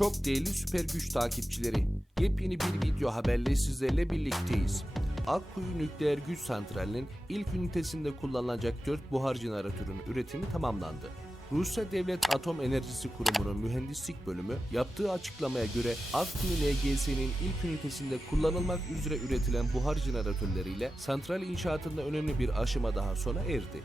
Çok değerli süper güç takipçileri, yepyeni bir video haberle sizlerle birlikteyiz. Akkuyu Nükleer Güç Santrali'nin ilk ünitesinde kullanılacak 4 buhar jeneratörünün üretimi tamamlandı. Rusya Devlet Atom Enerjisi Kurumu'nun mühendislik bölümü yaptığı açıklamaya göre Akkuyu NGS'nin ilk ünitesinde kullanılmak üzere üretilen buhar jeneratörleriyle santral inşaatında önemli bir aşama daha sona erdi.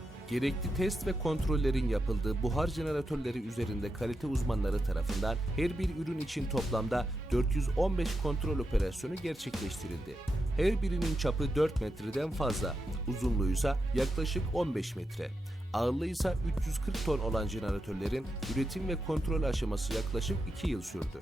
Gerekli test ve kontrollerin yapıldığı buhar jeneratörleri üzerinde kalite uzmanları tarafından her bir ürün için toplamda 415 kontrol operasyonu gerçekleştirildi. Her birinin çapı 4 metreden fazla, uzunluğu ise yaklaşık 15 metre. Ağırlığı ise 340 ton olan jeneratörlerin üretim ve kontrol aşaması yaklaşık 2 yıl sürdü.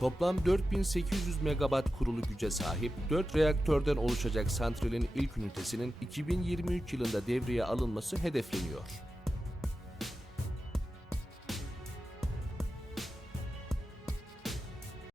Toplam 4800 megawatt kurulu güce sahip 4 reaktörden oluşacak santralin ilk ünitesinin 2023 yılında devreye alınması hedefleniyor.